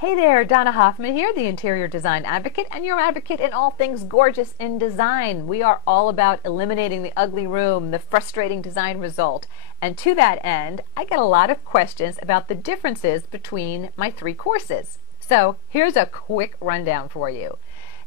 Hey there, Donna Hoffman here, the interior design advocate, and your advocate in all things gorgeous in design. We are all about eliminating the ugly room, the frustrating design result. And to that end, I get a lot of questions about the differences between my three courses. So here's a quick rundown for you.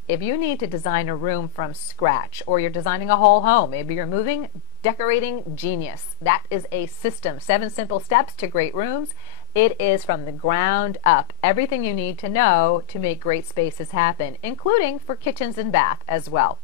If you need to design a room from scratch or you're designing a whole home, maybe you're moving, decorating genius. That is a system. Seven simple steps to great rooms. It is from the ground up. Everything you need to know to make great spaces happen, including for kitchens and bath as well.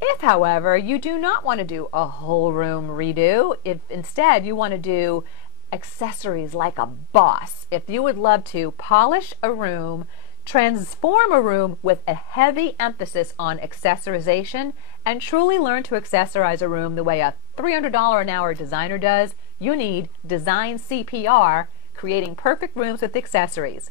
If, however, you do not want to do a whole room redo, if instead you want to do accessories like a boss, if you would love to polish a room, transform a room with a heavy emphasis on accessorization, and truly learn to accessorize a room the way a $300 an hour designer does, you need Design CPR creating perfect rooms with accessories.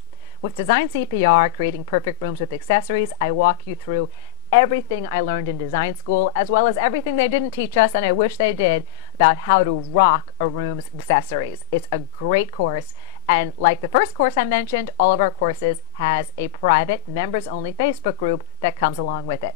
With Design CPR, creating perfect rooms with accessories, I walk you through everything I learned in design school, as well as everything they didn't teach us, and I wish they did, about how to rock a room's accessories. It's a great course, and like the first course I mentioned, all of our courses has a private, members-only Facebook group that comes along with it.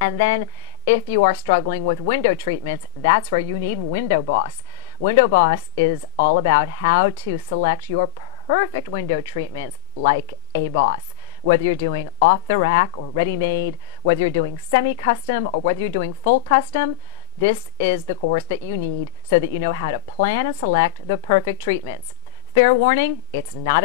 And then if you are struggling with window treatments, that's where you need Window Boss. Window Boss is all about how to select your perfect window treatments like a boss. Whether you're doing off the rack or ready made, whether you're doing semi custom or whether you're doing full custom, this is the course that you need so that you know how to plan and select the perfect treatments. Fair warning, it's not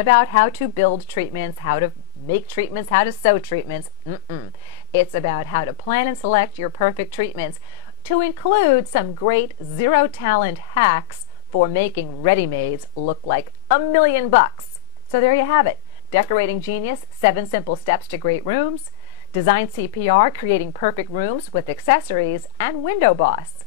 about how to build treatments, how to make treatments, how to sew treatments. Mm-mm. It's about how to plan and select your perfect treatments to include some great zero talent hacks for making ready-mades look like a million bucks. So there you have it. Decorating Genius, seven simple steps to great rooms, Design CPR, creating perfect rooms with accessories, and Window Boss.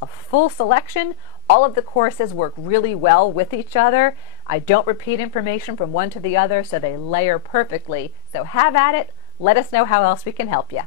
A full selection. All of the courses work really well with each other. I don't repeat information from one to the other, so they layer perfectly. So have at it. Let us know how else we can help you.